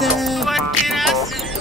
What did I say?